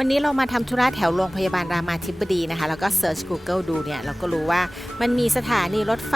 วันนี้เรามาทำธุระแถวโรงพยาบาลรามาธิบดีนะคะ แล้วก็เซิร์ช Google ดูเนี่ย เราก็รู้ว่ามันมีสถานีรถไฟ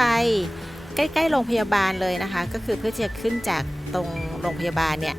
ใกล้ๆโรงพยาบาลเลยนะคะ ก็คือเพื่อที่จะขึ้นจากตรงโรงพยาบาลเนี่ย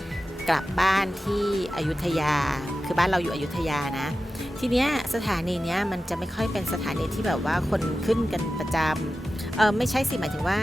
กลับบ้านที่อยุธยา คือบ้านเราอยู่อยุธยานะ ทีเนี้ยสถานีเนี้ยมันจะไม่ค่อยเป็นสถานีที่แบบว่าคนขึ้นกันประจำเออไม่ใช่สิหมายถึงว่า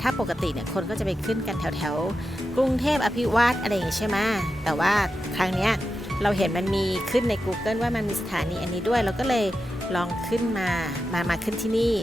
ถ้าปกติเนี่ยคนก็จะไปขึ้นกันแถวแถวๆกรุงเทพอภิวัตอะไรอย่างงี้ใช่ไหมแต่ว่าครั้งเนี้ย เราเห็นมันมีขึ้นใน Google ว่ามันมีสถานีอันนี้ด้วย เราก็เลยลองขึ้นมามามาขึ้นที่นี่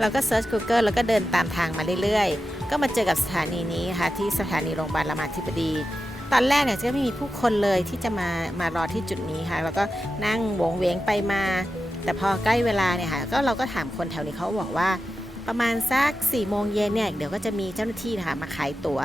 เราก็เซิร์ช Google แล้วก็เดินตามทางมาเรื่อยๆ ก็มาเจอกับสถานีนี้ค่ะที่สถานีโรงพยาบาลรามาธิบดี ตอนแรกเนี่ยจะไม่มีผู้คนเลยที่จะมามารอที่จุดนี้ค่ะ แล้วก็นั่งวงเวงไปมา แต่พอใกล้เวลาเนี่ยค่ะก็เราก็ถามคนแถวนี้เขาบอกว่า ประมาณสัก4ี่โมงเย็นเนี่ยเดี๋ยวก็จะมีเจ้าหน้าที่นะคะมาขายตั๋ว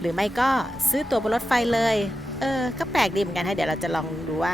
หรือไม่ก็ซื้อตั๋วบนรถไฟเลย เออ ก็แปลกดีเหมือนกันค่ะเดี๋ยวเราจะลองดูว่า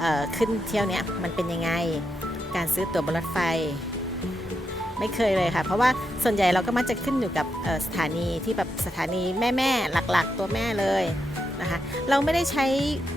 เออขึ้นเที่ยวเนี้ยมันเป็นยังไง การซื้อตั๋วบนรถไฟ ไม่เคยเลยค่ะ เพราะว่าส่วนใหญ่เราก็มักจะขึ้นอยู่กับสถานีที่แบบสถานีแม่แม่ๆหลักๆ ตัวแม่เลยนะคะ เราไม่ได้ใช้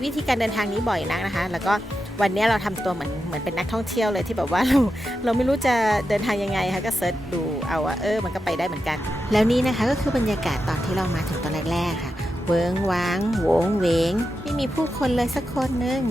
วิธีการเดินทางนี้บ่อยนักนะคะ แล้วก็วันนี้เราทำตัวเหมือนเหมือนเป็นนักท่องเที่ยวเลยที่แบบว่าเราเราไม่รู้จะเดินทางยังไงค่ะก็เซิร์ชดูเอาว่าเออมันก็ไปได้เหมือนกัน แล้วนี่นะคะก็คือบรรยากาศตอนที่เรามาถึงตอนแรกๆค่ะ เวิงว้างโหวงเวง ไม่มีผู้คนเลยสักคนหนึ่ง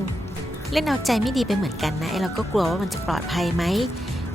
เล่นเอาใจไม่ดีไปเหมือนกันนะไอเราก็กลัวว่ามันจะปลอดภัยไหม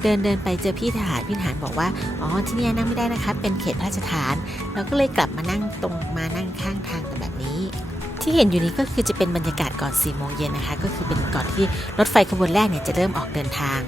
เดินเดินไปเจอพี่ทหารพี่ทหารบอกว่าอ๋อที่นี่นั่งไม่ได้นะคะเป็นเขตพระราชฐาน เราก็เลยกลับมานั่งตรงมานั่งข้างทางแต่แบบนี้ ที่เห็นอยู่นี้ก็คือจะเป็นบรรยากาศก่อน4ี่โมงเย็นนะคะ ก็คือเป็นก่อนที่รถไฟขบวนแรกเนี่ยจะเริ่มออกเดินทาง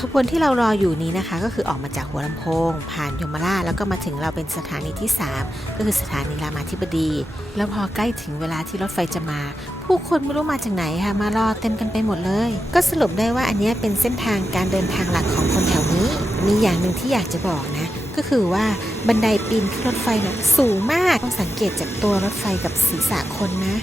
ขบวนที่เรารออยู่นี้นะคะ ก็คือออกมาจากหัวลำโพง ผ่านยมราชแล้วก็มาถึงเราเป็นสถานีที่ 3 ก็คือสถานีรามาธิบดี แล้วพอใกล้ถึงเวลาที่รถไฟจะมา ผู้คนไม่รู้มาจากไหนค่ะมารอเต็มกันไปหมดเลย ก็สรุปได้ว่าอันนี้เป็นเส้นทางการเดินทางหลักของคนแถวนี้ มีอย่างหนึ่งที่อยากจะบอกนะ ก็คือว่าบันไดปีนขึ้นรถไฟน่ะสูงมากต้องสังเกตจากตัวรถไฟกับศีรษะคนนะ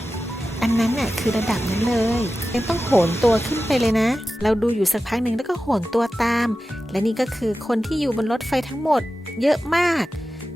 อันนั้นน่ะคือระดับนั้นเลยยังต้องโหนตัวขึ้นไปเลยนะ เราดูอยู่สักพักหนึ่งแล้วก็โหนตัวตาม และนี่ก็คือคนที่อยู่บนรถไฟทั้งหมดเยอะมาก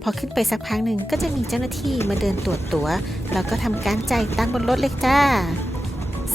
พอขึ้นไปสักพักหนึ่งก็จะมีเจ้าหน้าที่มาเดินตรวจตัว๋วแล้วก็ทำการจ่ายตังค์บนรถเลยจ้า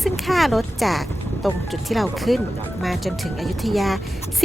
ซึ่งค่ารถจากตรงจุดที่เราขึ้นมาจนถึงอยุธยา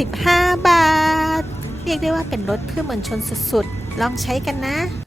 15 บาท เรียกได้ว่าเป็นรถเพื่อมวลชนสุดๆ ลองใช้กันนะ